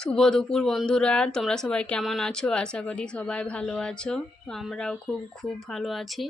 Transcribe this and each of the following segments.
শুভ দুপুর বন্ধুরা, তোমরা সবাই কেমন আছো? আশা করি সবাই ভালো আছো। তো আমরাও খুব খুব ভালো আছি।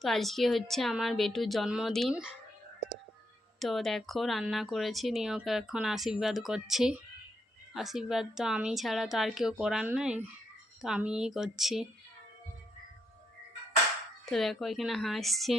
তো আজকে হচ্ছে আমার বেটুর জন্মদিন। তো দেখো, রান্না করেছি, নিয়ে ওকে এখন আশীর্বাদ করছি। আশীর্বাদ তো আমি ছাড়া তো আর কেউ করার নাই, তো আমিই করছি। তো দেখো, এখানে হাসছে।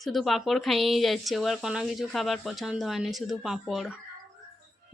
শুধু পাঁপড় খাইয়েই যাচ্ছে ওর কোনো কিছু খাবার পছন্দ হয়নি, শুধু পাঁপড়।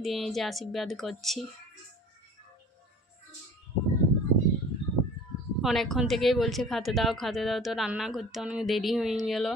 দিয়ে যে আশীর্বাদ করছি। অনেকক্ষণ থেকেই বলছে, খাতে দাও খাতে দাও, তো রান্না করতে অনেক দেরি হয়ে গেল।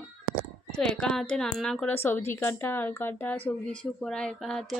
তো একা হাতে রান্না করা সবজি কাটা আর কাটা সব কিছু করা, একা হাতে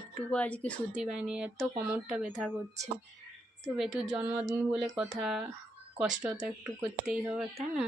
একটুকু আজকে সুতি পাইনি এত কোমরটা ব্যথা করছে। তো বেটুর জন্মদিন বলে কথা, কষ্ট তো একটু করতেই হবে, তাই না?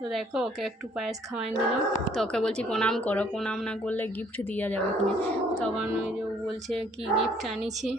তো দেখো, ওকে একটু পায়েস খাওয়াই দিলাম। তো ওকে বলছি, প্রণাম করো। প্রণাম না করলে গিফট দেওয়া যাবে এখানে তখন ওই যে বলছে, কি গিফট আনিছি?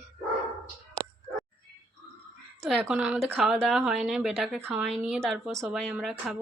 তো এখন আমাদের খাওয়া দাওয়া হয় না বেটাকে খাওয়াই নিয়ে তারপর সবাই আমরা খাব।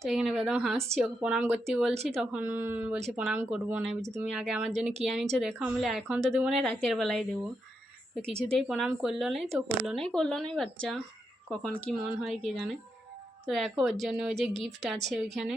তো এখানে বেদম হাসছি, ওকে প্রণাম করতে বলছি। তখন বলছি, প্রণাম করব না। বলছি, তুমি আগে আমার জন্য কী আনিছো দেখো? আমি এখন তো দেবো না, রাতের বেলায় দেবো। তো কিছুতেই প্রণাম করল নাই, তো করল নাই করল নাই বাচ্চা। কখন কি মন হয় কে জানে। তো দেখো, ওর জন্য ওই যে গিফট আছে ওইখানে।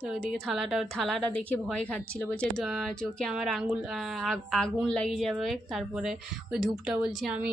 তো ওইদিকে থালাটা থালাটা দেখে ভয় খাচ্ছিলো। বলছে চোখে আমার আঙুল আগুন লাগিয়ে যাবে। তারপরে ওই ধূপটা বলছে, আমি,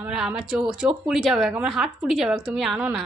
আমার আমার চোখ চোখ পুড়ে যাবে, আমার হাত পুড়ে যাবে, তুমি আনো না।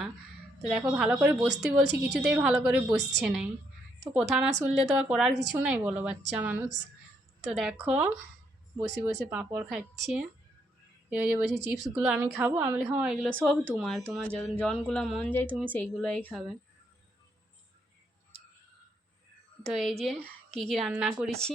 তো দেখো, ভালো করে বসতে বলছি, কিছুতেই ভালো করে বসছে নাই। তো কথা না শুনলে তো আর করার কিছু নাই বলো, বাচ্চা মানুষ। তো দেখো, বসে বসে পাঁপড় খাচ্ছে। এবার যে বলছে, চিপসগুলো আমি খাব? আমি বলি হ্যাঁ এগুলো সব তোমার তোমার জনগুলো মন যায় তুমি সেইগুলোই খাবে। তো এই যে কী কী রান্না করেছি?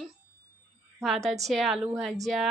ভাত আছে, আলু ভাজা,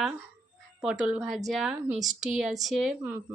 পটল ভাজা, মিষ্টি আছে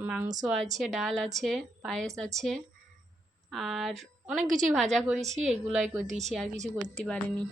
মাংস আছে, ডাল আছে, পায়েস আছে, আর অনেক কিছুই ভাজা করেছি, এগুলোই দিয়েছি, আর কিছু করতে পারিনি।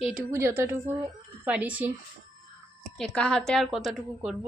এইটুকু যতটুকু পারিছি। একা হাতে আর কতটুকু করব?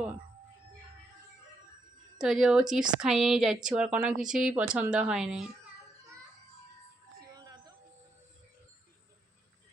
তো যে ও চিপস খাইয়েই যাচ্ছে, ওর কোনো কিছুই পছন্দ হয়নি।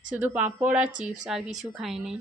শুধু পাঁপড় আর চিপস, আর কিছু খায়নি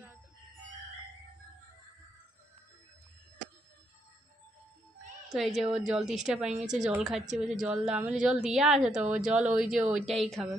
তো এই যে ও জল তিষ্টা পাই গেছে, জল খাচ্ছে, বলছে জল দাও। আমি জল দিয়ে আছে তো, ও জল ওই যে ওইটাই খাবে।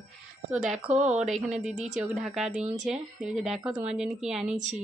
তো দেখো, ওর এখানে দিদি চোখ ঢাকা দিয়েছে। বলছে, দেখো তোমার জন্য কি আনিছি।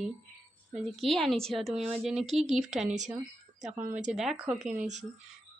বলছে, কী আনিছো? তুমি আমার জন্য কি গিফট আনিছো? তখন বলছে, দেখো কিনেছি।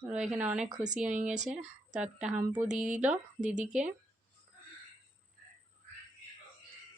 ও এখানে অনেক খুশি হয়ে গেছে। তো একটা হাম্পু দিয়ে দিল দিদিকে।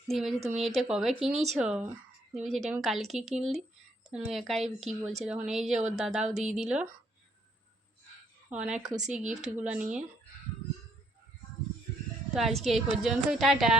দিয়ে বলছে, তুমি এটা কবে কিনেছো? দিয়ে বলছে, এটা আমি কালকে কিনলি। তখন একাই কী বলছে, তখন এই যে ওর দাদাও দিয়ে দিল। অনেক খুশি গিফটগুলো নিয়ে। তো আজকে এই পর্যন্তই, টাটা।